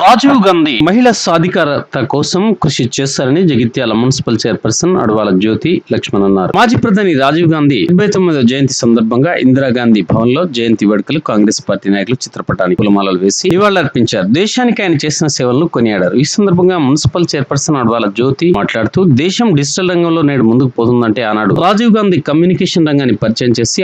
రాజీవ్ గాంధీ మహిళా సాధికారత కోసం కృషి చేస్తారని జగిత్యాల మున్సిపల్ చైర్పర్సన్ అడవాల జ్యోతి లక్ష్మణ్ అన్నారు. మాజీ ప్రధాని రాజీవ్ గాంధీ డెబ్బై తొమ్మిదో జయంతి సందర్భంగా ఇందిరాగాంధీ భవన్లో జయంతి వేడుకలు కాంగ్రెస్ పార్టీ నాయకులు చిత్రపటానికి పూలమాలలు వేసి నివాళులర్పించారు దేశానికి ఆయన చేసిన సేవలను కొనియాడారు. ఈ సందర్భంగా మున్సిపల్ చైర్పర్సన్ అడవాల జ్యోతి మాట్లాడుతూ దేశం డిజిటల్ రంగంలో నేడు ముందుకు పోతుందంటే ఆనాడు రాజీవ్ గాంధీ కమ్యూనికేషన్ రంగాన్ని పరిచయం చేసి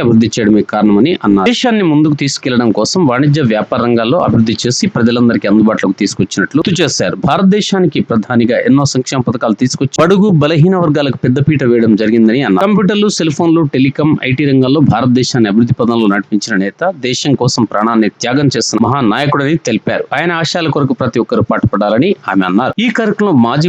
అభివృద్ధి చేయడమే కారణమని అన్నారు. దేశాన్ని ముందుకు తీసుకెళ్ళడం కోసం వాణిజ్య వ్యాపార రంగాల్లో అభివృద్ధి చేసి ప్రజలందరికీ అందుబాటులోకి తీసుకొచ్చినట్లు గుర్తు చేశారు. భారతదేశానికి ప్రధానిగా ఎన్నో సంక్షేమ పథకాలు తీసుకొచ్చి బడుగు బలహీన వర్గాలకు పెద్దపీట వేయడం జరిగిందని అన్నారు. కంప్యూటర్లు సెల్ ఫోన్లు టెలికాం ఐటీ రంగంలో భారతదేశాన్ని అభివృద్ధి పదంలో నడిపించిన నేత దేశం కోసం ప్రాణాన్ని త్యాగం చేస్తున్న మహానాయకుడని తెలిపారు. ఆయన ఆశయాల కొరకు ప్రతి ఒక్కరు పాటుపడాలని ఆమె అన్నారు. ఈ కార్యక్రమంలో మాజీ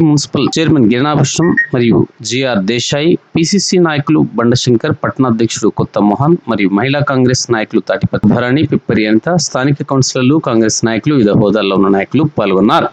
మున్సిపల్ చైర్మన్ గిరినాభృష్ణం మరియు జిఆర్ దేశాయి పిసిసి నాయకులు బండశంకర్ పట్టణాధ్యక్షుడు కొత్త మోహన్ మరియు మహిళా కాంగ్రెస్ నాయకులు తాటిపతి భరణి పిప్పరి అంత స్థానిక కౌన్సిలర్లు కాంగ్రెస్ నాయకులు వివిధ హోదాల్లో ఉన్న నాయకులు పాల్గొన్నారు.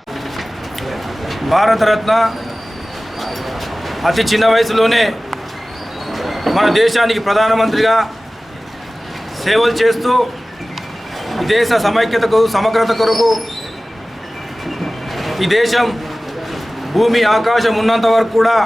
భారతరత్న అతి చిన్న వయసులోనే మన దేశానికి ప్రధానమంత్రిగా సేవలు చేస్తూ ఈ దేశ సమైక్యతకు సమగ్రత కొరకు ఈ దేశం భూమి ఆకాశం ఉన్నంత వరకు కూడా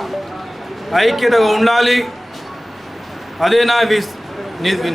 ఐక్యతగా ఉండాలి. అదే నా విస్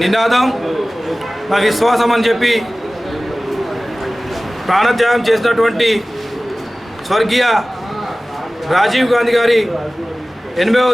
నినాదం నా విశ్వాసం అని చెప్పి ప్రాణత్యాగం చేసినటువంటి స్వర్గీయ రాజీవ్ గాంధీ గారి ఎనిమిదవ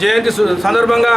జయంతి సు- సందర్భంగా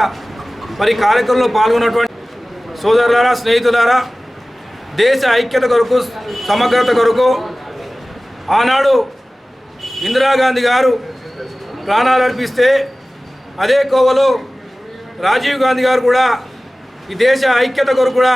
మరి కార్యక్రమంలో పాల్గొన్నటువంటి సోదరులారా స్నేహితులారా దేశ ఐక్యత కొరకు సమగ్రత కొరకు ఆనాడు ఇందిరాగాంధీ గారు ప్రాణాలు అర్పిస్తే అదే కోవలో రాజీవ్ గాంధీ గారు కూడా ఈ దేశ ఐక్యత కొరకు కూడా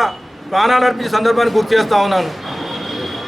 ప్రాణాలు అర్పించే సందర్భాన్ని గుర్తు చేస్తూ ఉన్నాను.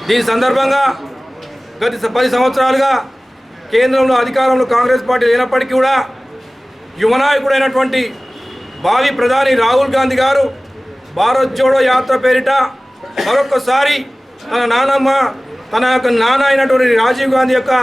దీని సందర్భంగా గత పది సంవత్సరాలుగా కేంద్రంలో అధికారంలో కాంగ్రెస్ పార్టీ లేనప్పటికీ కూడా యువనాయకుడైనటువంటి భావి ప్రధాని రాహుల్ గాంధీ గారు భారత్ జోడో యాత్ర పేరిట మరొకసారి తన నానమ్మ తన యొక్క నాన్న అయినటువంటి రాజీవ్ గాంధీ యొక్క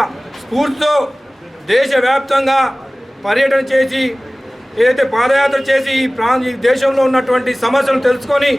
స్ఫూర్తితో దేశవ్యాప్తంగా పర్యటన చేసి ఏదైతే పాదయాత్ర చేసి ఈ ప్రా ఈ దేశంలో ఉన్నటువంటి సమస్యలు తెలుసుకొని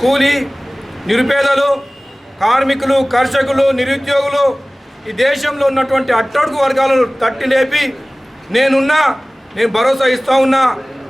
కూలి నిరుపేదలు కార్మికులు కర్షకులు నిరుద్యోగులు ఈ దేశంలో ఉన్నటువంటి అట్టడుగు వర్గాలను తట్టి లేపి నేనున్నా నేను భరోసా ఇస్తూ ఉన్నా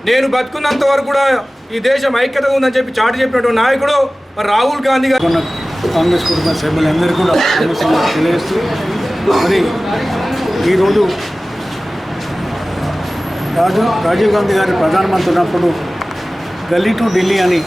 నేను బతుకున్నంత వరకు కూడా ఈ దేశం ఐక్యతగా ఉందని చెప్పి చాటి చెప్పినటువంటి నాయకుడు మరి రాహుల్ గాంధీ గారు. కాంగ్రెస్ కుటుంబ సభ్యులందరూ కూడా తెలియజేస్తూ మరి ఈరోజు రాజు రాజీవ్ గాంధీ గారి ప్రధానమంత్రి ఉన్నప్పుడు గల్లీ టు ఢిల్లీ అని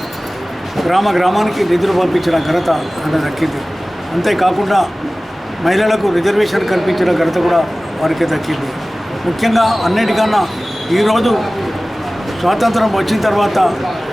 గ్రామ గ్రామానికి నిధులు పంపించిన ఘనత ఆయన దక్కింది. అంతేకాకుండా మహిళలకు రిజర్వేషన్ కల్పించిన ఘనత కూడా వారికి దక్కింది. ముఖ్యంగా అన్నిటికన్నా ఈరోజు స్వాతంత్రం వచ్చిన తర్వాత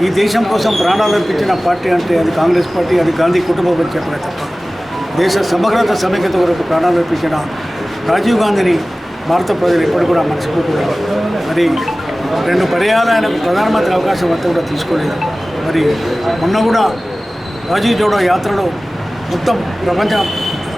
ఈ దేశం కోసం ప్రాణాలు అర్పించిన పార్టీ అంటే అది కాంగ్రెస్ పార్టీ అది గాంధీ కుటుంబం అని చెప్పలే తప్ప. దేశ సమగ్రత సమైక్యత వరకు ప్రాణాలు అర్పించిన రాజీవ్ గాంధీని భారత ప్రజలు ఎప్పుడు కూడా మర్చిపోకూడదు. మరి రెండు పర్యాలు ఆయనకు ప్రధానమంత్రి అవకాశం అంతా కూడా తీసుకోలేదు. మరి మొన్న కూడా రాజీవ్ జోడో యాత్రలో మొత్తం ప్రపంచ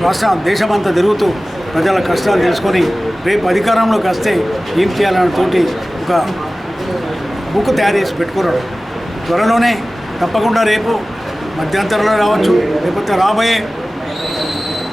రాష్ట్ర దేశమంతా తిరుగుతూ ప్రజల కష్టాలు తెలుసుకొని రేపు అధికారంలోకి వస్తే ఏం చేయాలన్న తోటి ఒక బుక్ తయారు చేసి పెట్టుకున్నాడు. త్వరలోనే తప్పకుండా రేపు మధ్యంతరంలో రావచ్చు లేకపోతే రాబోయే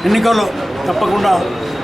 ఎన్నికల్లో తప్పకుండా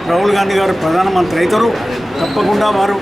రాహుల్ గాంధీ గారు ప్రధానమంత్రి అవుతారు. తప్పకుండా వారు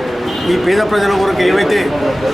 ఈ పేద ప్రజల కొరకు ఏవైతే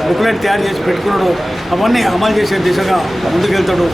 బుక్లెట్ తయారు చేసి పెట్టుకున్నాడో అవన్నీ అమలు చేసే దిశగా ముందుకెళ్తాడు.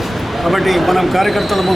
కాబట్టి మనం కార్యకర్తలము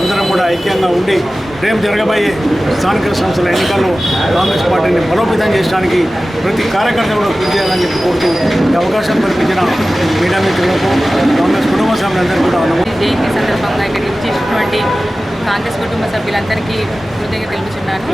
అందరం కూడా ఐక్యంగా ఉండి రేపు జరగబోయే స్థానిక సంస్థల ఎన్నికల్లో కాంగ్రెస్ పార్టీని బలోపేతం చేయడానికి ప్రతి కార్యకర్త కూడా కృషి చేయాలని కోరుతూ ఈ అవకాశం కల్పించిన మీడియా మిత్రులకు కాంగ్రెస్ కుటుంబ సభ్యులందరూ కూడా జయంతి సందర్భంగా ఇక్కడ ఇచ్చేసినటువంటి కాంగ్రెస్ కుటుంబ సభ్యులందరికీ కృతజ్ఞత తెలుపుచున్నాను.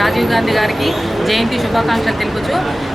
రాజీవ్ గాంధీ గారికి జయంతి శుభాకాంక్షలు తెలుపుచు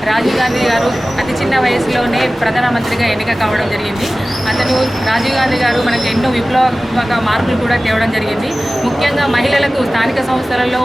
రాజీవ్ గాంధీ గారు అతి చిన్న వయసులోనే ప్రధానమంత్రిగా ఎన్నిక కావడం జరిగింది. అతను రాజీవ్ గాంధీ గారు మనకు ఎన్నో విప్లవాత్మక మార్పులు కూడా తేవడం జరిగింది. ముఖ్యంగా మహిళలకు స్థానిక సంస్థలలో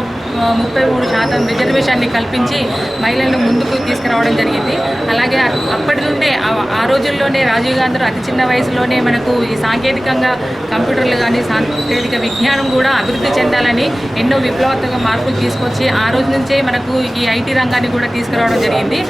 ముప్పై మూడు శాతం రిజర్వేషన్ని కల్పించి మహిళలను ముందుకు తీసుకురావడం జరిగింది. అలాగే అలాగే అప్పటి నుండే ఆ- రోజుల్లోనే రాజీవ్ గాంధీ అతి చిన్న వయసులోనే మనకు ఈ సాంకేతికంగా కంప్యూటర్లు కానీ సాంకేతిక విజ్ఞానం కూడా అభివృద్ధి చెందాలని ఎన్నో విప్లవాత్మక మార్పులు తీసుకొచ్చి ఆ రోజు నుంచే మనకు ఈ ఐటీ రంగాన్ని కూడా తీసుకురావడం జరిగింది.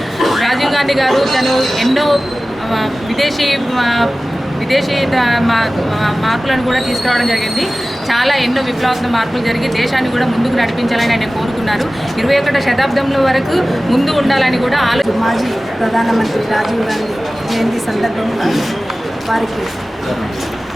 రాజీవ్ గాంధీ గారు తను ఎన్నో విదేశీ విదేశీ ద- మా- మార్పులను కూడా తీసుకురావడం జరిగింది. చాలా ఎన్నో విప్లవాత్మక మార్పులు జరిగి దేశాన్ని కూడా ముందుకు నడిపించాలని ఆయన కోరుకున్నారు. ఇరవై ఒకటో శతాబ్దంలో వరకు ముందు ఉండాలని కూడా ఆలోచన మాజీ ప్రధానమంత్రి రాజీవ్ గాంధీ జయంతి సందర్భంగా వారికి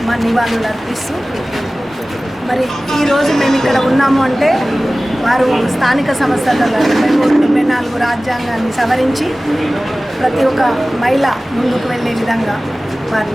మా నివాళులు అర్పిస్తూ మరి ఈరోజు మేము ఇక్కడ ఉన్నాము అంటే వారు స్థానిక సంస్థలలో మేము డెబ్బై నాలుగు రాజ్యాంగాన్ని సవరించి ప్రతి ఒక్క మహిళ ముందుకు వెళ్ళే విధంగా వారు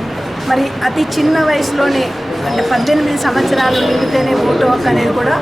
మరి అతి చిన్న వయసులోనే అంటే పద్దెనిమిది సంవత్సరాలు నిండితేనే ఓటు హక్కు అనేది కూడా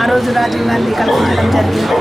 ఆ రోజు రాజీవ్ గాంధీ కల్పించడం జరిగింది.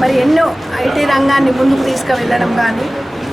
మరి ఎన్నో ఐటీ రంగాన్ని ముందుకు తీసుకువెళ్ళడం కానీ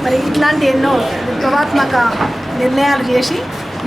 మరి ఇట్లాంటి ఎన్నో విప్లవాత్మక నిర్ణయాలు చేసి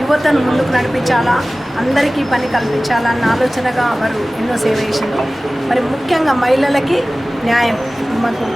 యువతను ముందుకు నడిపించాలా అందరికీ పని కల్పించాలన్న ఆలోచనగా వారు ఎన్నో సేవ చేసింది మరి ముఖ్యంగా మహిళలకి న్యాయం మాకు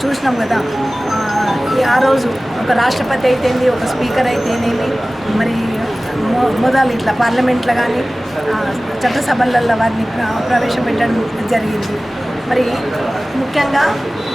చూసినాం కదా. ఆ, ఈ ఆ రోజు ఒక రాష్ట్రపతి అయితేంది ఒక స్పీకర్ అయితేనేమి మరి మొ- మొదలు ఇట్లా పార్లమెంట్లో కానీ చట్టసభలలో వారిని ప్రవేశపెట్టడం జరిగింది. మరి ముఖ్యంగా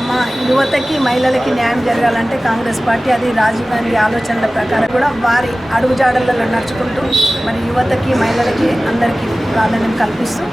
మా యువతకి మహిళలకి న్యాయం జరగాలంటే కాంగ్రెస్ పార్టీ అది రాజీవ్ గాంధీ ఆలోచనల ప్రకారం కూడా వారి అడుగుజాడలలో నడుచుకుంటూ మరి యువతకి మహిళలకి అందరికీ ప్రాధాన్యం కల్పిస్తూ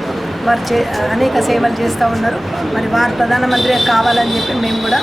వారు చే అనేక సేవలు చేస్తూ ఉన్నారు. మరి వారు ప్రధానమంత్రి కావాలని చెప్పి మేము కూడా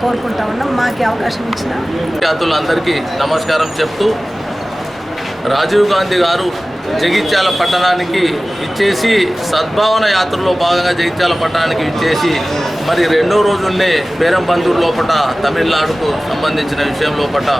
కోరుకుంటా ఉన్నాం. మాకు అవకాశం ఇచ్చిన విద్యార్థులందరికీ నమస్కారం చెప్తూ రాజీవ్ గాంధీ గారు జగిత్యాల పట్టణానికి ఇచ్చేసి సద్భావన యాత్రలో భాగంగా జగిత్యాల పట్టణానికి ఇచ్చేసి మరి రెండో రోజునే పేరంబందూరు లోపట తమిళనాడుకు సంబంధించిన విషయం లోపల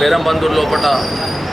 పేరంబందూరు లోపట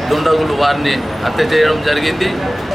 దుండగులు వారిని హత్య చేయడం జరిగింది.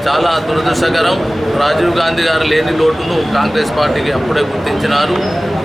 చాలా దురదృష్టకరం. రాజీవ్ గాంధీ గారు లేని లోటును కాంగ్రెస్ పార్టీకి అప్పుడే గుర్తించినారు.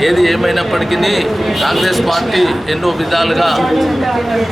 ఏది ఏమైనప్పటికీ కాంగ్రెస్ పార్టీ ఎన్నో విధాలుగా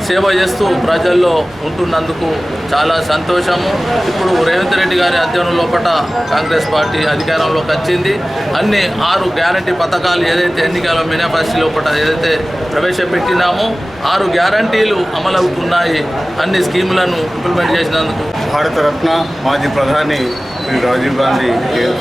సేవ చేస్తూ ప్రజల్లో ఉంటున్నందుకు చాలా సంతోషము. ఇప్పుడు రేవంత్ రెడ్డి గారి అధ్యయనం లోపల కాంగ్రెస్ పార్టీ అధికారంలోకి వచ్చింది. అన్ని ఆరు గ్యారంటీ పథకాలు ఏదైతే ఎన్నికల మేనిఫెస్టో లోపల ఏదైతే ప్రవేశపెట్టినామో ఆరు గ్యారంటీలు అమలవుతున్నాయి. అన్ని స్కీములను ఇంప్లిమెంట్ చేసినందుకు. భారతరత్న మాజీ ప్రధాని శ్రీ రాజీవ్ గాంధీ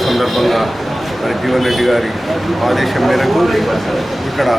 సందర్భంగా మరి జీవన్ రెడ్డి గారి ఆదేశం మేరకు ఇక్కడ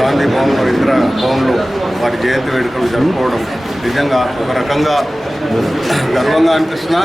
గాంధీ భవన్లో ఇందిరా భవన్లో వారి జయంతి వేడుకలు జరుపుకోవడం నిజంగా ఒక రకంగా గర్వంగా అనిపిస్తున్నా.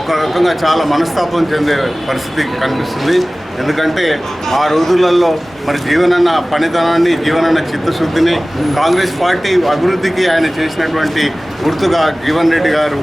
ఒక రకంగా చాలా మనస్తాపం చెందే పరిస్థితి కనిపిస్తుంది. ఎందుకంటే ఆ రోజులలో మరి జీవనన్న పనితనాన్ని జీవనన్న చిత్తశుద్ధిని కాంగ్రెస్ పార్టీ అభివృద్ధికి ఆయన చేసినటువంటి గుర్తుగా జీవన్ రెడ్డి గారు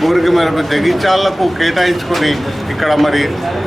కోరిక మేరకు జగిత్యాలకు కేటాయించుకొని ఇక్కడ మరి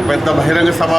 పెద్ద బహిరంగ సభ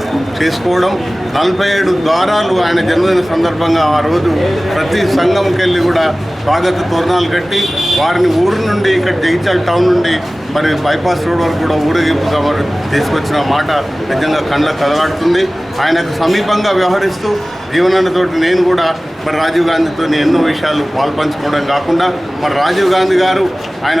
చేసుకోవడం. నలభై ఏడు ద్వారాలు ఆయన జన్మదిన సందర్భంగా ఆ రోజు ప్రతి సంఘంకి వెళ్ళి కూడా స్వాగత తోరణాలు కట్టి వారిని ఊరు నుండి ఇక్కడ జగిత్యాల టౌన్ నుండి మరి బైపాస్ రోడ్ వరకు కూడా ఊరేగింపుగా మరి తీసుకొచ్చిన మాట నిజంగా కళ్ళ కదలాడుతుంది. ఆయనకు సమీపంగా వ్యవహరిస్తూ జీవనతోటి నేను కూడా మరి రాజీవ్ గాంధీతో ఎన్నో విషయాలు పాల్పంచుకోవడం కాకుండా మరి రాజీవ్ గాంధీ గారు ఆయన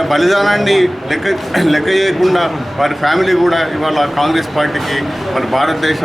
బలిదానాన్ని లెక్క లెక్క చేయకుండా వారి ఫ్యామిలీ కూడా ఇవాళ కాంగ్రెస్ పార్టీకి మరి భారతదేశ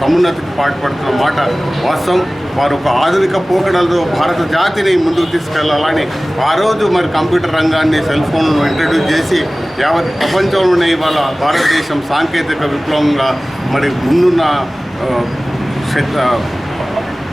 సమున్నతికి పాటుపడుతున్న మాట వాస్తవం. వారు ఒక ఆధునిక పోకడలతో భారత జాతిని ముందుకు తీసుకెళ్ళాలని ఆ రోజు మరి కంప్యూటర్ రంగాన్ని సెల్ ఫోన్లను ఇంట్రడ్యూస్ చేసి యావత్ ప్రపంచంలోనే ఇవాళ భారతదేశం సాంకేతిక విప్లవంగా మరి ముందున్న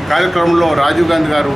కార్యక్రమంలో రాజీవ్ గాంధీ గారు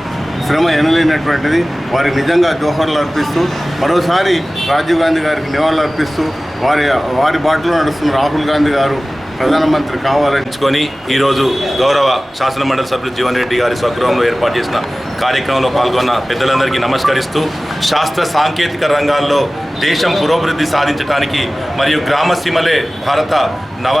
శ్రమ ఎనలేనటువంటిది వారికి నిజంగా జోహర్లు అర్పిస్తూ మరోసారి రాజీవ్ గాంధీ గారికి నివాళులు అర్పిస్తూ వారి వారి బాటలో నడుస్తున్న రాహుల్ గాంధీ గారు ప్రధానమంత్రి కావాలనించుకొని ఈరోజు గౌరవ శాసన మండలి సభ్యులు జీవన్ రెడ్డి గారి స్వగృహంలో ఏర్పాటు చేసిన కార్యక్రమంలో పాల్గొన్న పెద్దలందరికీ నమస్కరిస్తూ శాస్త్ర సాంకేతిక రంగాల్లో దేశం పురోభివృద్ధి సాధించడానికి మరియు గ్రామసీమలే భారత నవ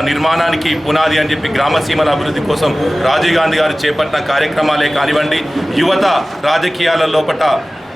నిర్మాణానికి పునాది అని చెప్పి గ్రామసీమల అభివృద్ధి కోసం రాజీవ్ గాంధీ గారు చేపట్టిన కార్యక్రమాలే కానివ్వండి యువత రాజకీయాల లోపట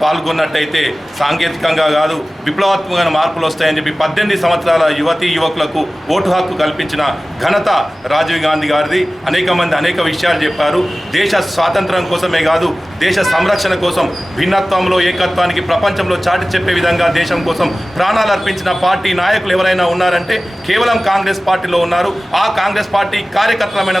పాల్గొన్నట్టయితే సాంకేతికంగా కాదు విప్లవాత్మకమైన మార్పులు వస్తాయని చెప్పి పద్దెనిమిది సంవత్సరాల యువతీ యువకులకు ఓటు హక్కు కల్పించిన ఘనత రాజీవ్ గాంధీ గారిది. అనేక మంది అనేక విషయాలు చెప్పారు. దేశ స్వాతంత్రం కోసమే కాదు దేశ సంరక్షణ కోసం భిన్నత్వంలో ఏకత్వానికి ప్రపంచంలో చాటి చెప్పే విధంగా దేశం కోసం ప్రాణాలు అర్పించిన పార్టీ నాయకులు ఎవరైనా ఉన్నారంటే కేవలం కాంగ్రెస్ పార్టీలో ఉన్నారు. ఆ కాంగ్రెస్ పార్టీ కార్యకర్తలమైన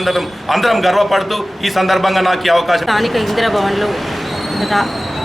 అందరం అందరం గర్వపడుతూ ఈ సందర్భంగా నాకు ఈ అవకాశం స్థానిక ఇందిరాభవన్లో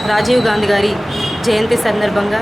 రాజీవ్ గాంధీ గారి జయంతి సందర్భంగా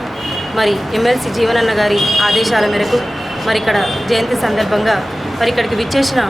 మరి ఎమ్మెల్సీ జీవనన్న గారి ఆదేశాల మేరకు మరి ఇక్కడ జయంతి సందర్భంగా మరి ఇక్కడికి విచ్చేసిన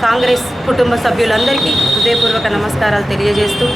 కాంగ్రెస్ కుటుంబ సభ్యులందరికీ హృదయపూర్వక నమస్కారాలు తెలియజేస్తూ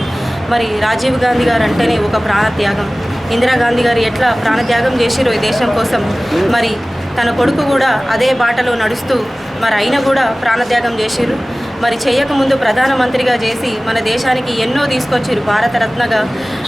మరి రాజీవ్ గాంధీ గారు అంటేనే ఒక ప్రాణత్యాగం. ఇందిరాగాంధీ గారు ఎట్లా ప్రాణత్యాగం చేసిరో ఈ దేశం కోసం మరి తన కొడుకు కూడా అదే బాటలో నడుస్తూ మరి అయినా కూడా ప్రాణత్యాగం చేసిరు మరి చేయకముందు ప్రధానమంత్రిగా చేసి మన దేశానికి ఎన్నో తీసుకొచ్చారు భారతరత్నగా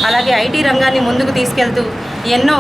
అలాగే ఐటీ రంగాన్ని ముందుకు తీసుకెళ్తూ ఎన్నో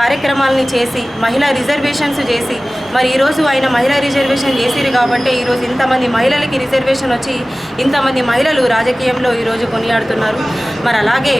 కార్యక్రమాలని చేసి మహిళా రిజర్వేషన్స్ చేసి మరి ఈరోజు ఆయన మహిళా రిజర్వేషన్ చేసిరు కాబట్టి ఈరోజు ఇంతమంది మహిళలకి రిజర్వేషన్ వచ్చి ఇంతమంది మహిళలు రాజకీయంలో ఈరోజు కొనియాడుతున్నారు. మరి అలాగే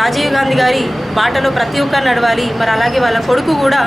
రాజీవ్ గాంధీ గారి బాటలో ప్రతి ఒక్కరు నడవాలి. మరి అలాగే వాళ్ళ కొడుకు కూడా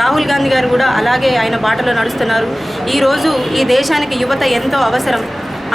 రాహుల్ గాంధీ గారు కూడా అలాగే ఆయన బాటలో నడుస్తున్నారు. ఈరోజు ఈ దేశానికి యువత ఎంతో అవసరం.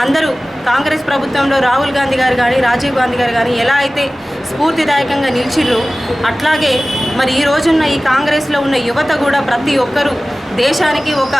అందరూ కాంగ్రెస్ ప్రభుత్వంలో రాహుల్ గాంధీ గారు కానీ రాజీవ్ గాంధీ గారు కానీ ఎలా అయితే స్ఫూర్తిదాయకంగా నిలిచిర్రు అట్లాగే మరి ఈ రోజున్న ఈ కాంగ్రెస్లో ఉన్న యువత కూడా ప్రతి ఒక్కరూ దేశానికి ఒక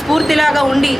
స్ఫూర్తిలాగా ఉండి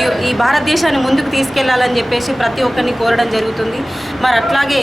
ఈ ఈ భారతదేశాన్ని ముందుకు తీసుకెళ్ళాలని చెప్పేసి ప్రతి ఒక్కరిని కోరడం జరుగుతుంది. మరి అట్లాగే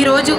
ఈరోజు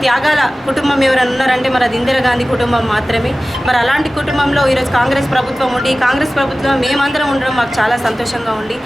త్యాగాల కుటుంబం ఎవరైనా ఉన్నారంటే మరి అది ఇందిరాగాంధీ కుటుంబం మాత్రమే. మరి అలాంటి కుటుంబంలో ఈరోజు కాంగ్రెస్ ప్రభుత్వం ఉండి కాంగ్రెస్ ప్రభుత్వం మేమందరం ఉండడం మాకు చాలా సంతోషంగా ఉంది.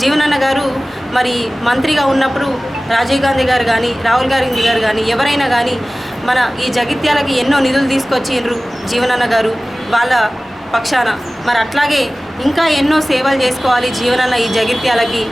జీవనన్న గారు మరి మంత్రిగా ఉన్నప్పుడు రాజీవ్ గాంధీ గారు కానీ రాహుల్ గాంధీ గారు కానీ ఎవరైనా కానీ మన ఈ జగిత్యాలకి ఎన్నో నిధులు తీసుకొచ్చిండ్రు జీవనన్న గారు వాళ్ళ పక్షాన. మరి అట్లాగే ఇంకా ఎన్నో సేవలు చేసుకోవాలి జీవనన్న ఈ జగిత్యాలకి.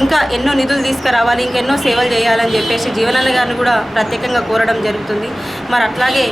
ఇంకా ఎన్నో నిధులు తీసుకురావాలి ఇంకెన్నో సేవలు చేయాలని చెప్పేసి జీవనన్న గారిని కూడా ప్రత్యేకంగా కోరడం జరుగుతుంది. మరి అట్లాగే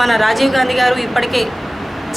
మన రాజీవ్ గాంధీ గారు ఇప్పటికే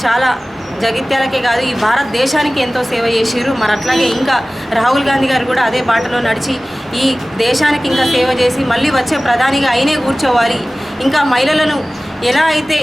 చాలా జగిత్యాలకే కాదు ఈ భారతదేశానికి ఎంతో సేవ చేసిర్రు. మరి అట్లాగే ఇంకా రాహుల్ గాంధీ గారు కూడా అదే బాటలో నడిచి ఈ దేశానికి ఇంకా సేవ చేసి మళ్ళీ వచ్చే ప్రధానిగా అయినే కూర్చోవాలి. ఇంకా మహిళలను ఎలా అయితే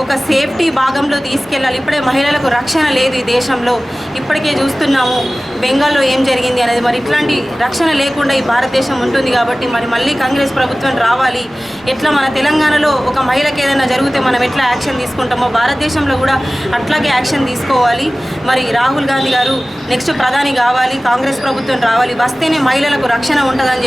ఒక సేఫ్టీ భాగంలో తీసుకెళ్ళాలి. ఇప్పుడే మహిళలకు రక్షణ లేదు ఈ దేశంలో. ఇప్పటికే చూస్తున్నాము బెంగాల్లో ఏం జరిగింది అనేది. మరి ఇట్లాంటి రక్షణ లేకుండా ఈ భారతదేశం ఉంటుంది కాబట్టి మరి మళ్ళీ కాంగ్రెస్ ప్రభుత్వం రావాలి. ఎట్లా మన తెలంగాణలో ఒక మహిళకి ఏదైనా జరిగితే మనం ఎట్లా యాక్షన్ తీసుకుంటామో భారతదేశంలో కూడా అట్లాగే యాక్షన్ తీసుకోవాలి. మరి రాహుల్ గాంధీ గారు నెక్స్ట్ ప్రధాని కావాలి కాంగ్రెస్ ప్రభుత్వం రావాలి. వస్తేనే మహిళలకు రక్షణ ఉంటుందని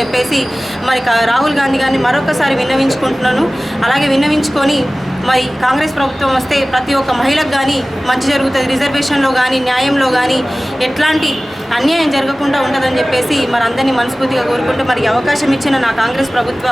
చెప్పేసి మరి రాహుల్ గాంధీ గారిని మరొకసారి విన్నవించుకుంటున్నాను. అలాగే విన్నవించుకొని మరి కాంగ్రెస్ ప్రభుత్వం వస్తే ప్రతి ఒక్క మహిళకు కానీ మంచి జరుగుతుంది. రిజర్వేషన్లో కానీ న్యాయంలో కానీ ఎట్లాంటి అన్యాయం జరగకుండా ఉంటుందని చెప్పేసి మరి అందరినీ మనస్ఫూర్తిగా కోరుకుంటూ మరి అవకాశం ఇచ్చిన నా కాంగ్రెస్ ప్రభుత్వ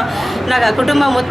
నా కుటుంబం మొత్తం